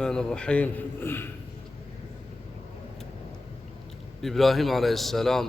Bismillahirrahmanirrahim. İbrahim Aleyhisselam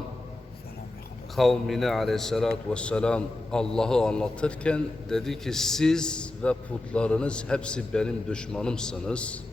kavmine aleyhissalatü vesselam Allah'ı anlatırken dedi ki siz ve putlarınız hepsi benim düşmanımsınız.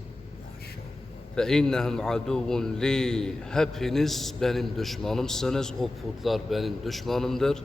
Fe innehum aduvun li hepiniz benim düşmanımsınız. O putlar benim düşmanımdır.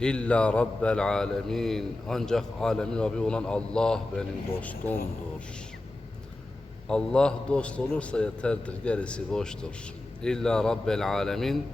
İlla Rabbel alemin. Ancak alemin Rabbi olan Allah benim dostumdur. Allah dost olursa yeterdir, gerisi boştur. İlla Rabbel alemin.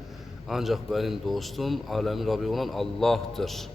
Ancak benim dostum alemin Rabbi olan Allah'tır.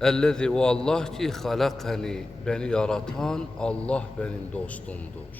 Ellezî o Allah ki halakani beni yaratan Allah benim dostumdur.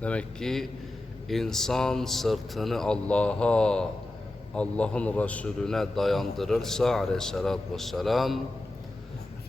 Demek ki insan sırtını Allah'a, Allah'ın Resulüne dayandırırsa aleyhissalatü vesselam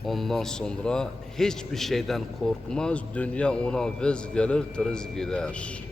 ondan sonra hiçbir şeyden korkmaz. Dünya ona vız gelir, tırız gider.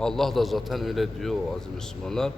Allah da zaten öyle diyor aziz Müslümanlar.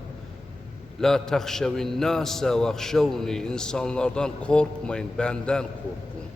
La tahşevin nase vahşevni insanlardan korkmayın, benden korkun.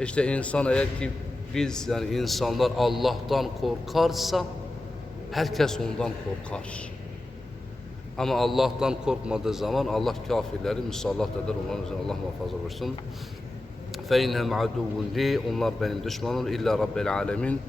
İşte insan eğer ki biz yani insanlar Allah'tan korkarsa herkes ondan korkar. Ama Allah'tan korkmadığı zaman Allah kafirleri musallat eder. Onların üzerine Allah muhafaza buyursun. فَاِنْهَمْ عَدُوٌ li Onlar benim düşmanım. illa Rabbil alemin.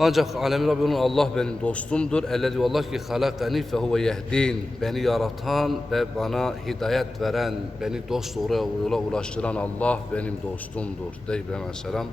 Ancak alemin Rabbi olan Allah benim dostumdur. Ellezî Allah ki halakani fehuve yehdin. Beni yaratan ve bana hidayet veren, beni dost doğru yola ulaştıran Allah benim dostumdur. De İbrahim Aleyhisselam.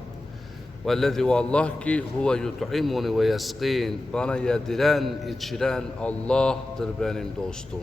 Vellezî ve Allah ki huve yut'imuni ve. Bana yediren, içiren Allah'tır benim dostum.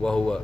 Ve huve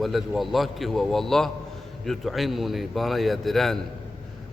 vellezî ve Allah ki huve vallah bana yediren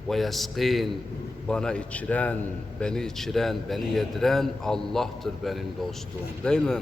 ve yeskin bana içiren, beni içiren, beni yediren Allah'tır benim dostum. Değil mi?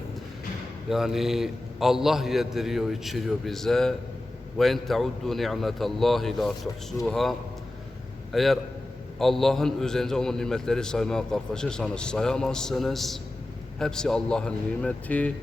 Yani Allah yediriyor, içiriyor bize. Ve en teuddu ni'metallahi la tuhsuha. Eğer Allah'ın üzerinize onun nimetleri saymaya kalkışırsanız sayamazsınız. Hepsi Allah'ın nimeti.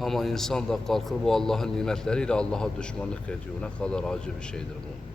Ama insan da kalkır bu Allah'ın nimetleriyle Allah'a düşmanlık ediyor. Ne kadar acı bir şeydir bu.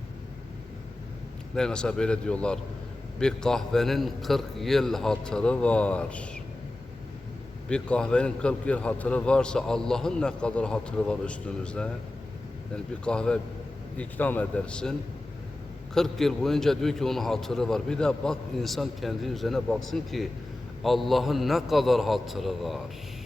Ne mesela böyle diyorlar. Bir kahvenin 40 yıl hatırı var. Bir kahvenin 40 yıl hatırı varsa Allah'ın ne kadar hatırı var üstümüzde? Yani bir kahve ikram edersin. 40 yıl boyunca diyor ki onun hatırı var. Bir de bak insan kendi üzerine baksın ki Allah'ın ne kadar hatırı var.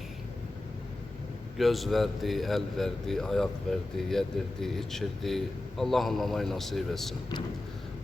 Göz verdi, el verdi, ayak verdi, yedirdi, içirdi. Allah anlamayı nasip etsin.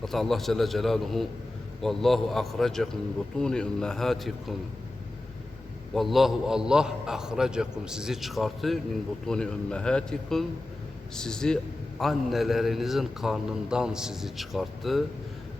Zaten Allah Celle Celaluhu Vallahu akhrajakum min butuni ummahatikum Vallahu Allah akhrajakum sizi çıkarttı min butuni ummahatikum sizi annelerinizin karnından sizi çıkarttı.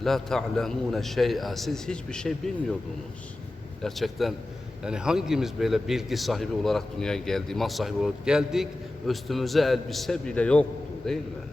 La ta'lemune şey'a siz hiçbir şey bilmiyordunuz. Gerçekten yani hangimiz böyle bilgi sahibi olarak dünyaya geldi, mal sahibi olarak geldik, üstümüze elbise bile yoktu değil mi?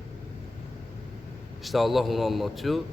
İşte Allah onu anlatıyor.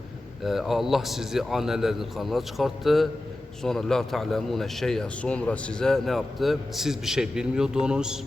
Ee, Allah sizi annelerinin kanına çıkarttı. Sonra la ta'lemune şey'e sonra size ne yaptı? Siz bir şey bilmiyordunuz.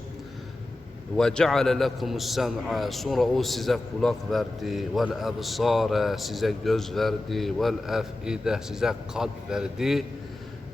Ve ceale lekumus sem'a sonra o size kulak verdi. Vel ebsare size göz verdi. Vel ef'ide size kalp verdi.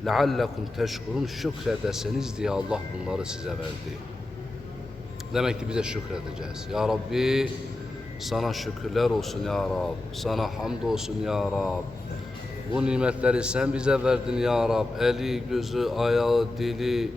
Leallekum teşkurun şükredeseniz diye Allah bunları size verdi. Demek ki bize şükredeceğiz. Ya Rabbi sana şükürler olsun ya Rab. Sana hamd olsun ya Rab. Bu nimetleri sen bize verdin ya Rab. Eli, gözü, ayağı, dili.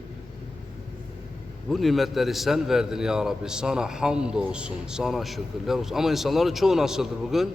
Bu nimetleri sen verdin ya Rabbi. Sana hamd olsun. Sana şükürler olsun. Ama insanların çoğu nasıldır bugün?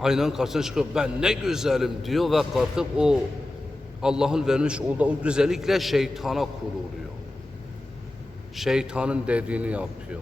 Aynanın karşısına çıkıp ben ne güzelim diyor ve kalkıp o Allah'ın vermiş olduğu o güzellikle şeytana kuruluyor. Şeytanın dediğini yapıyor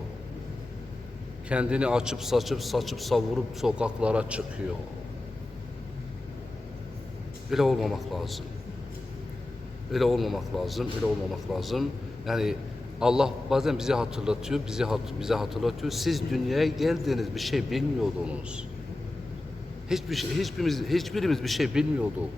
kendini açıp saçıp saçıp savurup sokaklara çıkıyor. Öyle olmamak lazım. Öyle olmamak lazım, öyle olmamak lazım. Yani Allah bazen bizi hatırlatıyor, bizi hat bize hatırlatıyor. Siz dünyaya geldiniz, bir şey bilmiyordunuz. Hiçbir şey, hiçbirimiz, hiçbirimiz bir şey bilmiyorduk.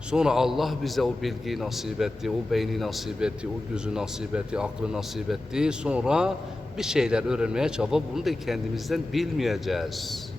Sonra Allah bize o bilgiyi nasip etti, o beyni nasip etti, o gözü nasip etti, aklı nasip etti. Sonra bir şeyler öğrenmeye çaba bunu da kendimizden bilmeyeceğiz.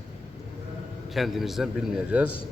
Kendimizden bilmeyeceğiz.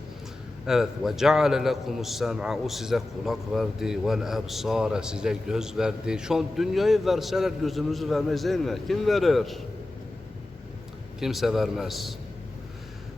Evet ve ceale lekumus sem'a o size kulak verdi vel ebsara size göz verdi. Şu an dünyayı verseler gözümüzü vermez değil mi? Kim verir? Kimse vermez.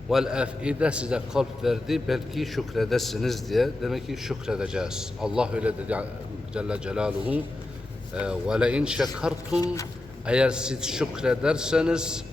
Vel ef'ide size kalp verdi belki şükredesiniz diye. Demek ki şükredeceğiz. Allah öyle dedi Celle Celaluhu. Ve le in eğer siz şükrederseniz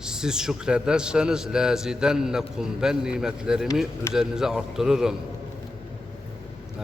siz şükrederseniz lazidennekum ben nimetlerimi üzerinize arttırırım.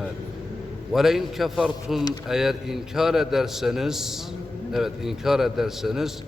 Evet. İn kefertum eğer inkar ederseniz evet inkar ederseniz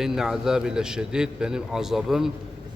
inne azabi leşedid benim azabım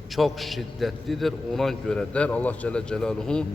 çok şiddetlidir ona göre der Allah Celle Celaluhu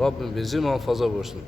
Rabbim bizi muhafaza buyursun.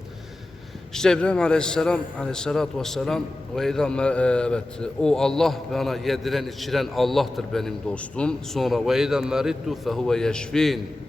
İşte İbrahim Aleyhisselam Aleyhisselatü Vesselam ve idam evet o Allah bana yediren içiren Allah'tır benim dostum. Sonra ve idam merittu fehuve yeşfin.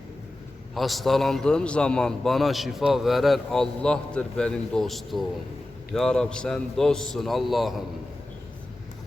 Hastalandığım zaman bana şifa veren Allah'tır benim dostum. Ya Rab sen dostsun Allah'ım.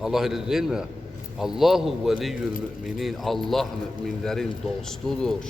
Allah öyle değil mi? Allahu veliyyül müminin. Allah müminlerin dostudur.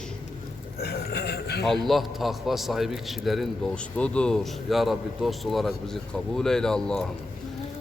Allah takva sahibi kişilerin dostudur. Ya Rabbi dost olarak bizi kabul eyle Allah'ım.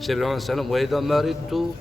İbrahim Aleyhisselam ve idâ merittu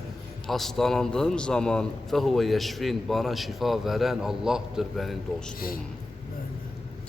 hastalandığım zaman fehuve yeşfin bana şifa veren Allah'tır benim dostum.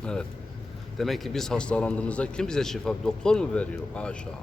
Evet. Demek ki biz hastalandığımızda kim bize şifa? Doktor mu veriyor? Haşa.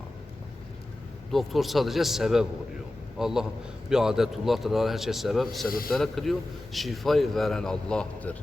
Doktor sadece sebep oluyor. Allah bir adetullah'tır. Her şey sebep, sebeplere kılıyor. Şifayı veren Allah'tır.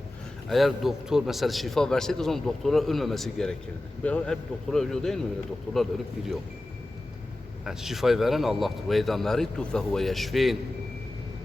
Eğer doktor mesela şifa verseydi o zaman doktora ölmemesi gerekirdi. Hep doktora ölüyor değil mi öyle? Doktorlar da ölüp gidiyor. Yani şifayı veren Allah'tır. Ve idâ merittu fehuve yeşfin.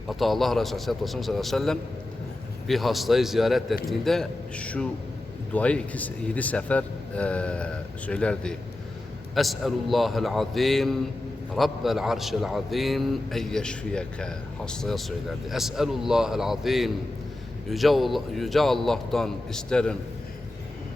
Hatta Allah Resulü Aleyhisselatü Vesselam bir hastayı ziyaret ettiğinde şu duayı iki, yedi sefer eee söylerdi. Es'elullahel azim Rabbel arşel azim en yeşfiyeke hastaya söylerdi. Es'elullahel azim Yüce, Yüce Allah'tan isterim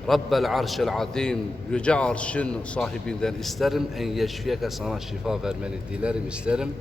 Rabbel arşel azim Yüce arşın sahibinden isterim en yeşfiyeke sana şifa vermeni dilerim isterim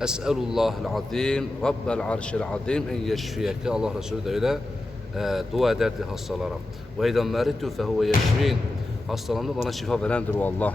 Es'elullahel azim Rabbel arşel azim en yeşfiyeke Allah Resulü de öyle e, dua ederdi hastalara. Ve idem meritu fehuve yeşfin. Hastalandı bana şifa verendir o Allah.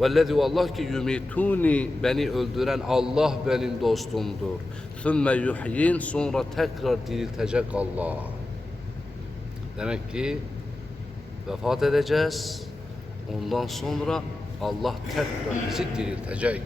Vellezi Allah ki yumituni beni öldüren Allah benim dostumdur. Sümme yuhyin sonra tekrar diriltecek Allah. Demek ki vefat edeceğiz. Ondan sonra Allah tekrar bizi diriltecek.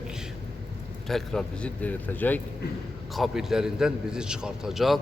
Tekrar bizi diriltecek. Kabirlerinden bizi çıkartacak.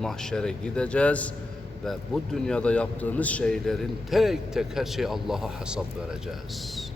Mahşere gideceğiz ve bu dünyada yaptığımız şeylerin tek tek her şey Allah'a hesap vereceğiz.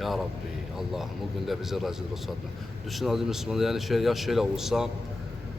Ya Rabbi Allah'ım bugün de bizi razı rosatma. Düşün aziz Müslüman yani şöyle ya şöyle olsa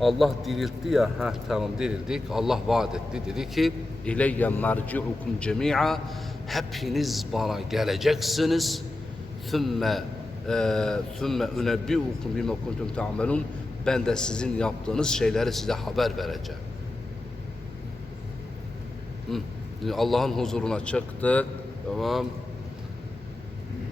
Allah diriltti ya ha tamam dirildik Allah vaat etti dedi ki ileyye merci'ukum cemi'a hepiniz bana geleceksiniz thümme thümme unebbi'ukum bima kuntum ta'melun ben de sizin yaptığınız şeyleri size haber vereceğim. Hı. Allah'ın huzuruna çıktık. Tamam.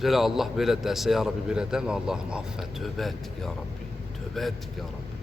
Şöyle Allah böyle dese ya Rabbi böyle deme Allah'ım affet tövbe ettik ya Rabbi. Tövbe ettik ya Rabbi.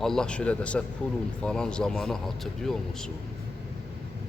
Allah şöyle dese kulun falan zamanı hatırlıyor musun?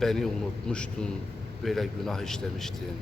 Beni unutmuştun, böyle günah işlemiştin.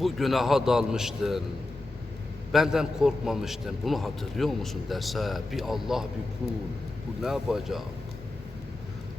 Bu günaha dalmıştın. Benden korkmamıştın. Bunu hatırlıyor musun dese bir Allah bir kul. Bu ne yapacak?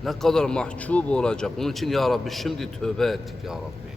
Ne kadar mahcup olacak. Onun için ya Rabbi şimdi tövbe ettik ya Rabbi.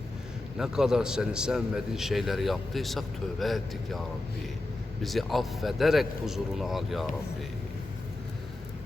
Ne kadar seni sevmediğin şeyleri yaptıysak tövbe ettik ya Rabbi. Bizi affederek huzuruna al ya Rabbi.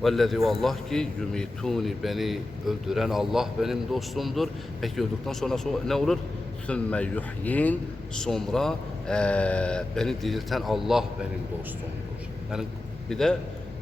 Vellezi vallah ki yumituni beni öldüren Allah benim dostumdur. Peki öldükten sonra so- ne olur? Sümme yuhyin sonra eee, beni dirilten Allah benim dostumdur. Yani bir de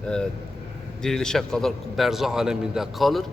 eee, dirilişe kadar berzah aleminde kalır.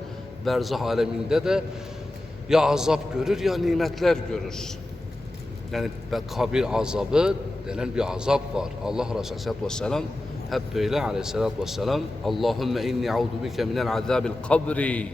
Berzah aleminde de ya azap görür ya nimetler görür. Yani kabir azabı denen bir azap var. Allah Resulü Aleyhisselatü Vesselam hep böyle Aleyhisselatü Vesselam Allahümme inni audu bike minel azabil kabri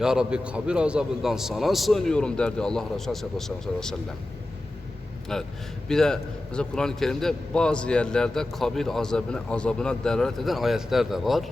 Ya Rabbi kabir azabından sana sığınıyorum derdi Allah Resulü sallallahu aleyhi ve sellem. Evet. Bir de mesela Kur'an-ı Kerim'de bazı yerlerde kabir azabına, azabına delalet eden ayetler de var.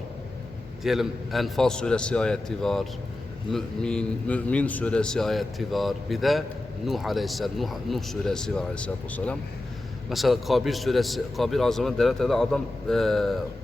Diyelim Enfal suresi ayeti var. Mümin, Mümin suresi ayeti var. Bir de Nuh aleyhisselam, Nuh, Nuh suresi var aleyhisselatü vesselam. Mesela Kabir suresi, Kabir azamını delalet eden adam, e,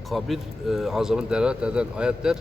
Kabir e, azamını delalet eden ayetler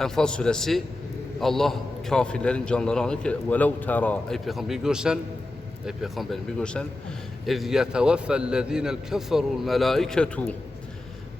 Enfal suresi Allah kafirlerin canları alır ki velev tera ey peygamber görsen ey peygamberim bir görsen. İz yetevaffellezînel keferul melâiketu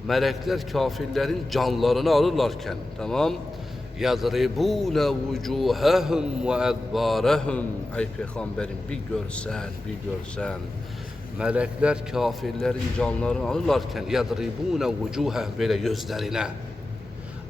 melekler kafirlerin canlarını alırlarken tamam? Yadribûne vucuhahum ve edbârehum. Ey peygamberim bir görsen bir görsen. Melekler kafirlerin canlarını alırlarken yadribûne vucuhahum böyle gözlerine.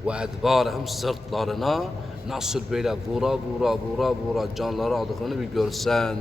Ve edbarehum sırtlarına nasıl böyle vura vura vura vura canları aldıklarını bir görsen.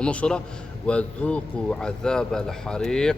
Ondan sonra ve zuku azabel harik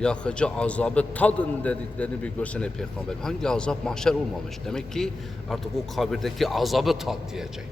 yakıcı azabı tadın dediklerini bir görsen ey peygamber. Hangi azap mahşer olmamış. Demek ki artık o kabirdeki azabı tat diyecek.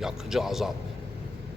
Yakıcı azap.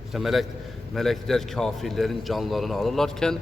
İşte melek melekler kafirlerin canlarını alırlarken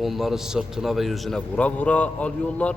onların sırtına ve yüzüne vura vura alıyorlar.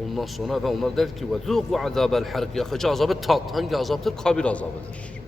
Ondan sonra ve onlar der ki zuku azabel harik yakıcı azabı tat. Hangi azaptır? Kabir azabıdır.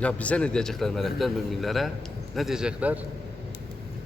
Ya bize ne diyecekler melekler müminlere? Ne diyecekler?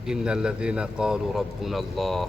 İnnellezîne kâlu rabbunallah.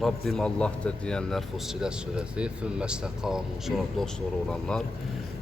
Rabbim Allah'tır diyenler Fussilet suresi. Thümme istekâmû sonra dost doğru olanlar.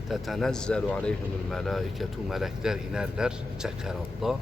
Tetenezzelu aleyhimul melâiketu. Melekler inerler sekeratta.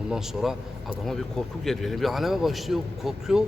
Ondan sonra adama bir korku geliyor. Yani bir aleme başlıyor, korkuyor.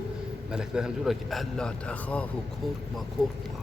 Melekler hem diyorlar ki Ella tehâfu korkma, korkma.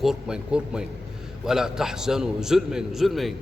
Korkmayın, korkmayın. Ve la tahzenu, üzülmeyin, üzülmeyin.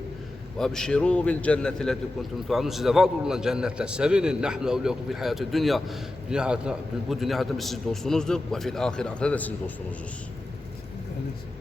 Ve abşirû bil cenneti leti kuntum tu'anun. Size vaad olunan cennetle sevinin. Nahnu evliyakum fil hayatı dünya. Dünya hayatına, bu dünya hayatında biz sizin dostunuzduk. Ve fil ahir ahirette de sizin dostunuzuz.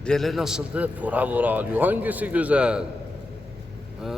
Diğerleri nasıldı? Vura vura alıyor. Hangisi güzel? Ha?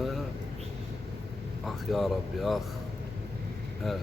Ah ya Rabbi ah. Evet.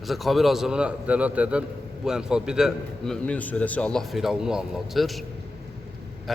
Mesela kabir azamına delalet eden bu enfal. Bir de Mümin suresi Allah Firavun'u anlatır.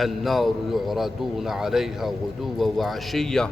النار يعرضون عليها غدوا وعشيا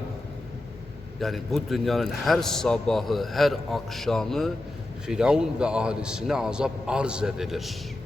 yani bu dünyanın her sabahı, her akşamı Firavun ve ahalisine azap arz edilir.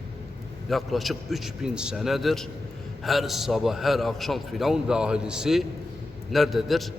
Yaklaşık 3000 senedir her sabah, her akşam Firavun ve ahalisi nerededir?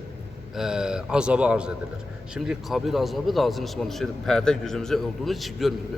Ee, azaba arz edilir. Şimdi kabir azabı da azim Müslümanı şöyle perde yüzümüze olduğumuz için görmüyoruz.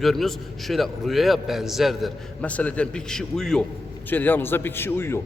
görmüyoruz. Şöyle rüyaya benzerdir. Mesela diyelim bir kişi uyuyor. Şöyle yanımızda bir kişi uyuyor.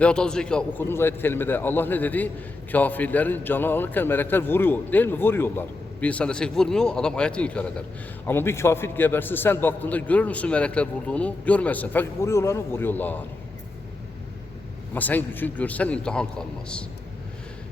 Veyahut az önceki okuduğumuz ayet kelimede Allah ne dedi? Kafirlerin canı alırken melekler vuruyor. Değil mi? Vuruyorlar. Bir insan desek vurmuyor, adam ayeti inkar eder. Ama bir kafir gebersin, sen baktığında görür müsün melekler vurduğunu? Görmezsin. Fakat vuruyorlar mı? Vuruyorlar. Ama sen çünkü görsen imtihan kalmaz.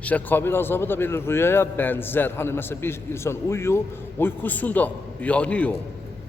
İşte kabir azabı da böyle rüyaya benzer. Hani mesela bir insan uyuyor, uykusunda yanıyor.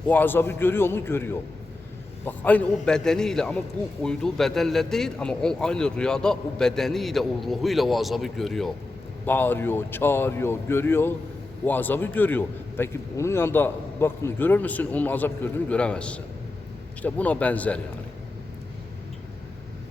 O azabı görüyor mu? Görüyor. Bak aynı o bedeniyle ama bu uyuduğu bedenle değil ama o aynı rüyada o bedeniyle, o ruhuyla o azabı görüyor. Bağırıyor, çağırıyor, görüyor. O azabı görüyor. Peki onun yanında baktığını görür müsün? Onun azap gördüğünü göremezsin. İşte buna benzer yani.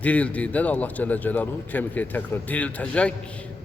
Dirildiğinde de Allah Celle Celaluhu kemikleri tekrar diriltecek.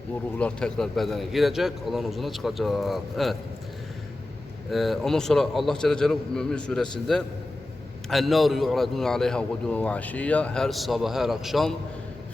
Bu ruhlar tekrar bedene girecek. Allah'ın huzuruna çıkacak. Evet. Ee, ondan sonra Allah Celle Celaluhu Mümin suresinde النار يعرضون عليها غدوا وعشيا her sabah her akşam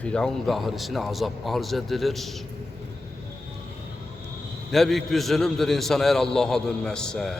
Firavun ve ahalisine azap arz edilir. Ne büyük bir zulümdür insan eğer Allah'a dönmezse.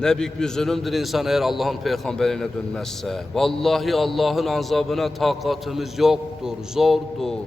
Ne büyük bir zulümdür insan eğer Allah'ın peygamberine dönmezse. Vallahi Allah'ın azabına takatımız yoktur, zordur.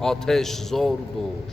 Ateş zordur.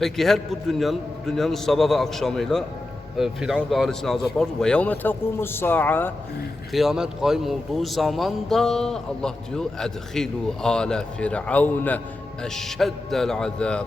Peki her bu dünyanın dünyanın sabah ve akşamıyla e, Firavun ve ailesine azap var. Ve yevme tekumus sa'a kıyamet kaym olduğu zaman da Allah diyor edhilu ale firavune eşeddel azab.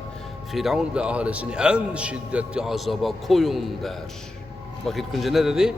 Firavun ve ailesini en şiddetli azaba koyun der. Bak ilk önce ne dedi?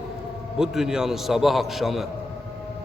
Bu dünyanın sabah akşamı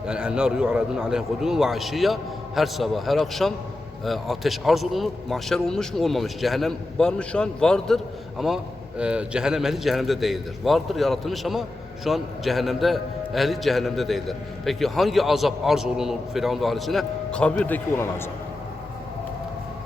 yani ennar yu'radun aleyhi gudun ve aşiyya her sabah her akşam e, ateş arz olunur. Mahşer olmuş mu olmamış. Cehennem var mı şu an? Vardır ama e, cehennem ehli cehennemde değildir. Vardır yaratılmış ama şu an cehennemde ehli cehennemde değildir. Peki hangi azap arz olunur Firavun ve? Kabirdeki olan azap.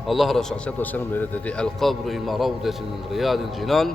Allah Resulü Aleyhisselatü Vesselam böyle dedi. El kabru imma ravdetin min riyadil cinan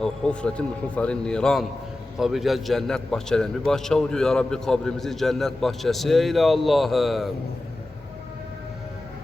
ev hufretin min hufarin niran. kabir ya cennet bahçelerin bir bahçe oluyor. Ya Rabbi kabrimizi cennet bahçesi eyle Allah'ım.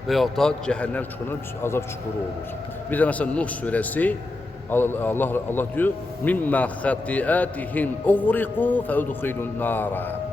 Veyahut da cehennem çukuruna bir azap çukuru olur. Bir de mesela Nuh suresi Allah Allah, Allah diyor mimma khati'atihim ughriqu fe udkhilun nara.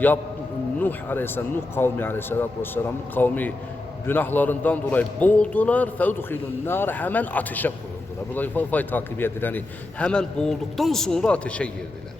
Yap Nuh aleyhisselam Nuh kavmi aleyhissalatu vesselam kavmi günahlarından dolayı boğuldular fe udkhilun nar hemen ateşe koyuldular. Burada fay, fay takibi edilir. Yani hemen boğulduktan sonra ateşe girdiler.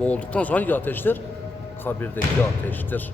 Boğulduktan sonra hangi ateştir? Kabirdeki ateştir.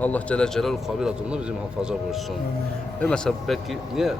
Allah Celle Celaluhu kabir adımını bizim muhafaza buyursun. Ve mesela belki niye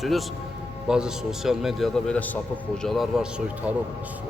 söylüyoruz? Bazı sosyal medyada böyle sapık hocalar var, soytarı.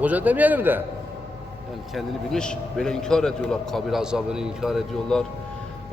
Hoca demeyelim de. Yani kendini bilmiş, böyle inkar ediyorlar. Kabir azabını inkar ediyorlar.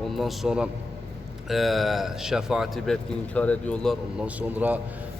Ondan sonra eee şefaati belki inkar ediyorlar. Ondan sonra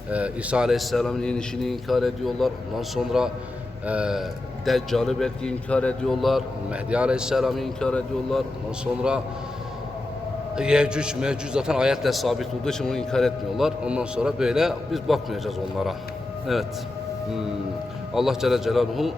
eee İsa Aleyhisselam'ın inişini inkar ediyorlar. Ondan sonra eee Deccal'ı belki inkar ediyorlar. Mehdi Aleyhisselam'ı inkar ediyorlar. Ondan sonra Yecüc, Mecüc zaten ayetle sabit olduğu için onu inkar etmiyorlar. Ondan sonra böyle biz bakmayacağız onlara. Evet. Hmm. Allah Celle Celaluhu e,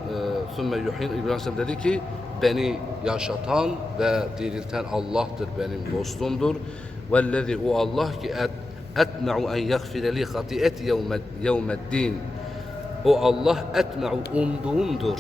sümme yuhin İbrahim dedi ki beni yaşatan ve dirilten Allah'tır benim dostumdur. Vellezi o Allah ki et, etme'u en yagfire li hati'eti yevmeddin. O Allah etme'u umduğumdur.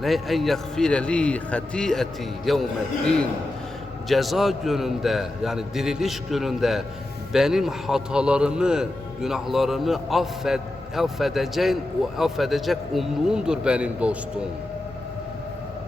Ne en yagfire li hati'eti yevmeddin ceza gününde yani diriliş gününde benim hatalarımı, günahlarımı affet, affedeceğin, o affedecek umluğumdur benim dostum.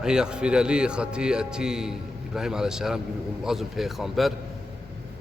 En yagfireli hatiyeti İbrahim Aleyhisselam gibi azim peygamber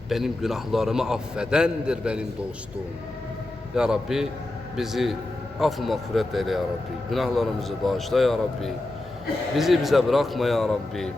benim günahlarımı affedendir benim dostum. Ya Rabbi bizi affı mağfiret eyle ya Rabbi. Günahlarımızı bağışla ya Rabbi. Bizi bize bırakma ya Rabbi.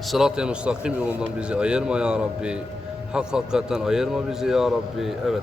Sırat-ı müstakim yolundan bizi ayırma ya Rabbi. Hak hakikaten ayırma bizi ya Rabbi. Evet.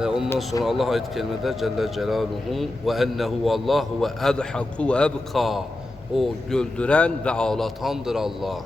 Ee, ondan sonra Allah ayet kelimede Celle Celaluhu ve ennehu vallahu ve edhaku ve ebka. O güldüren ve ağlatandır Allah.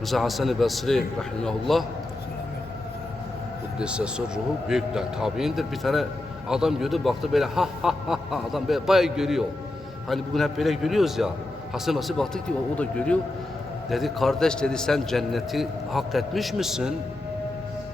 Mesela Hasan-ı Basri rahimahullah Kuddise sırruhu büyükten tabiindir. Bir tane adam gördü baktı böyle ha ha ha ha adam böyle bayağı görüyor. Hani bugün hep böyle gülüyoruz ya. Hasan Basri baktı ki o, o da görüyor. Dedi kardeş dedi sen cenneti hak etmiş misin?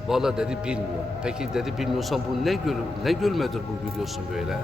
Valla dedi bilmiyorum. Peki dedi bilmiyorsan bu ne gül ne gülmedir bu gülüyorsun böyle?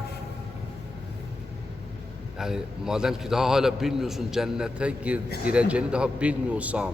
Yani madem ki daha hala bilmiyorsun cennete gir, gireceğini daha bilmiyorsan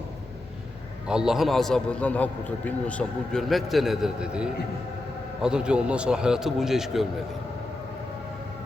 Allah'ın azabından daha kurtulup bilmiyorsan bu görmek de nedir dedi. Adam diyor ondan sonra hayatı boyunca hiç görmedi.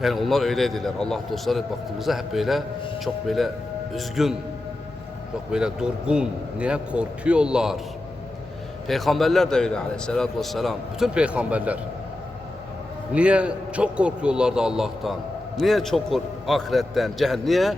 Yani onlar öyleydiler. Allah dostları baktığımızda hep böyle çok böyle üzgün, çok böyle durgun. Niye? Korkuyorlar. Peygamberler de öyle aleyhissalatü vesselam. Bütün peygamberler. Niye? Çok korkuyorlardı Allah'tan. Niye çok kork ahiretten, cehennem? Niye?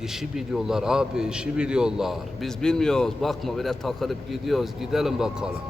İşi biliyorlar abi, işi biliyorlar. Biz bilmiyoruz. Bakma böyle takılıp gidiyoruz. Gidelim bakalım.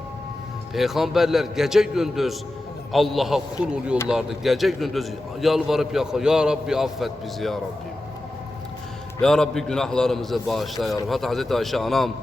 Peygamberler gece gündüz Allah'a kul oluyorlardı. Gece gündüz yalvarıp yakar. Ya Rabbi affet bizi ya Rabbi. Ya Rabbi günahlarımızı bağışla ya Rabbi. Hatta Hazreti Ayşe anam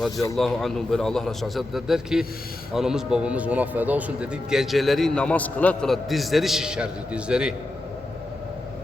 radıyallahu anhum böyle Allah Resulü Aleyhisselam der ki anamız babamız ona feda olsun dedi. Geceleri namaz kıla kıla dizleri şişerdi dizleri.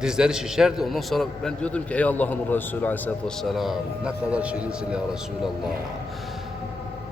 Dizleri şişerdi. Ondan sonra ben diyordum ki ey Allah'ın Resulü Aleyhisselatü Vesselam ne kadar şirinsin ya Resulallah.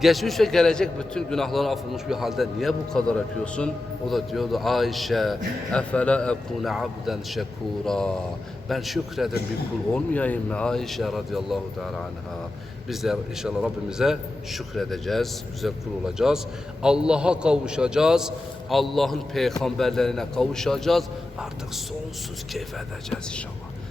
Geçmiş ve gelecek bütün günahları affolmuş bir halde niye bu kadar yapıyorsun? O da diyordu Ayşe, efela ekune abden şekura. Ben şükreden bir kul olmayayım mı Ayşe radıyallahu teala anha. Biz de inşallah Rabbimize şükredeceğiz, güzel kul olacağız. Allah'a kavuşacağız, Allah'ın peygamberlerine kavuşacağız. Artık sonsuz keyif edeceğiz inşallah.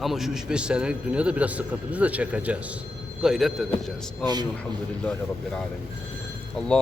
Ama şu 3-5 senelik dünyada biraz sıkıntımızı da çekeceğiz. Gayret edeceğiz. Amin. Elhamdülillahi Rabbil alemin. Allah